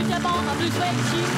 on my blue suede shoes.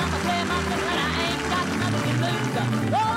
I'm a player, my a and I ain't got nothing to lose. Oh,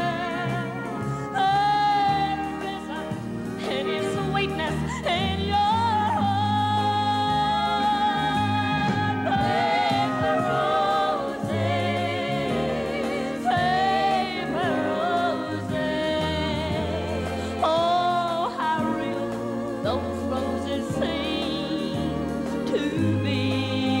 roses seem to be.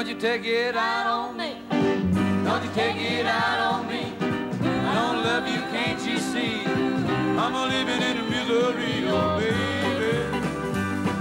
Don't you take it out on me. Don't you take it out on me. I don't love you, can't you see? I'm a living in misery, oh baby.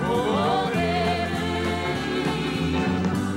Oh, baby.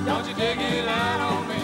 Don't you take it out on me.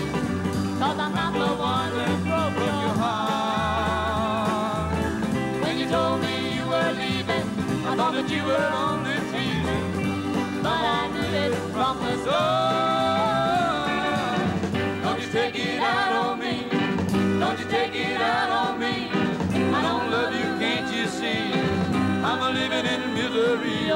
i I'm not the one that broke your heart. When you told me you were leaving, I thought that you were only teasing. But I knew it from the start.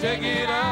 take it out.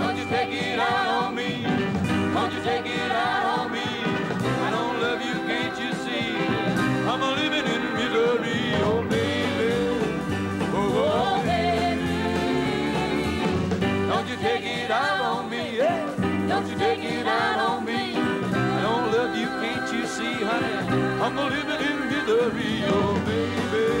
I'm a living in the Rio, baby.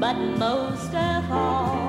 But most of all,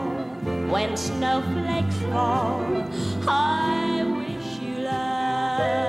when snowflakes fall, I wish you love.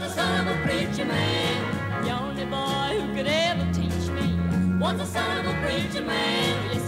was the son of a preacher man. The only boy who could ever teach me was the son of a preacher man.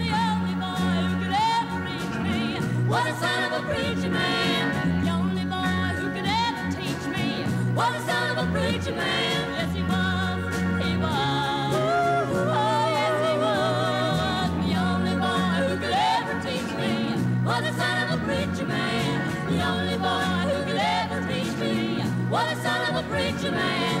Such.